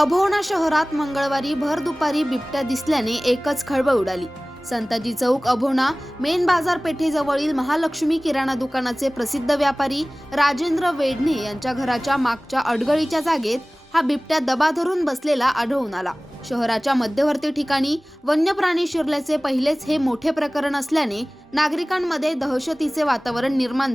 अभोणा शहरात मंगळवारी भर दुपारी बिबट्या दिसल्याने एकच खळबळ उडाली. संताजी चौक अभोणा मेन बाजारपेठेजवळील महालक्ष्मी किराणा दुकानाचे प्रसिद्ध व्यापारी राजेंद्र वेडणे यांच्या घराच्या मागच्या अडगळीच्या जागेत हा बिबट्या दबा धरून बसलेला आढळून आला. शहराच्या मध्यवर्ती ठिकाणी वन्य प्राणी शिरल्याचे पहिलेच हे मोठे प्रकरण असल्याने नागरिकांमध्ये दहशतीचे वातावरण निर्माण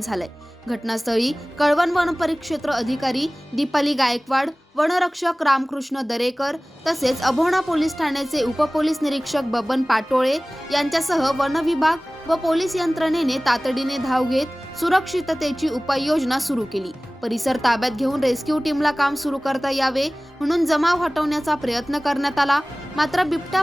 झालंय. घटनास्थळी कळवण वन परिक्षेत्र अधिकारी दीपाली गायकवाड वनरक्षक रामकृष्ण दरेकर तसेच अभोणा पोलीस ठाण्याचे उपपोलीस निरीक्षक बबन पाटोळे यांच्यासह वनविभाग व पोलीस यंत्रणेने तातडीने धाव घेत सुरक्षिततेची उपाययोजना सुरू केली. परिसर ताब्यात घेऊन रेस्क्यू टीमला काम सुरू करता यावे म्हणून जमाव हटवण्याचा प्रयत्न करण्यात आला. मात्र बिबट्या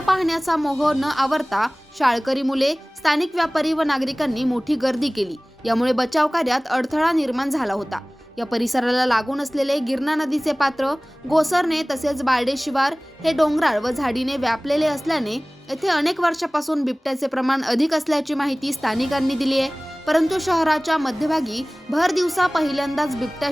पाहण्याचा मोह न आवरता शाळकरी मुले स्थानिक व्यापारी व नागरिकांनी मोठी गर्दी केली. यामुळे बचाव कार्यात अडथळा निर्माण झाला होता. या परिसराला लागून असलेले गिरणा नदीचे पात्र गोसरणे तसेच बारडे शिवार हे डोंगराळ व झाडीने व्यापलेले असल्याने येथे अनेक वर्षापासून बिबट्याचे प्रमाण अधिक असल्याची माहिती स्थानिकांनी दिली आहे. परंतु शहराच्या मध्यभागी भर दिवसा पहिल्यांदाच बिबट्या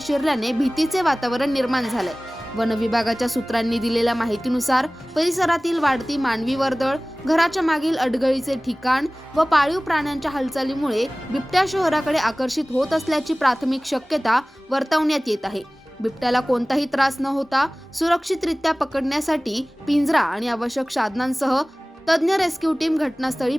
शिरल्याने भीतीचे वातावरण निर्माण झालंय. वन विभागाच्या सूत्रांनी दिलेल्या माहितीनुसार परिसरातील वाढती मानवी वर्दळ घराच्या मागील अडगळीचे ठिकाण व पाळीव प्राण्यांच्या हालचालीमुळे बिबट्या शहराकडे आकर्षित होत असल्याची प्राथमिक शक्यता वर्तवण्यात येत आहे. बिबट्याला कोणताही त्रास न होता सुरक्षितरित्या पकडण्यासाठी पिंजरा आणि आवश्यक साधनांसह तज्ज्ञ रेस्क्यू टीम घटनास्थळी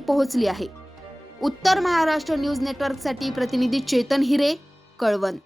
पोहोचली आहे. उत्तर महाराष्ट्र न्यूज नेटवर्कसाठी प्रतिनिधी चेतन हिरे कळवण.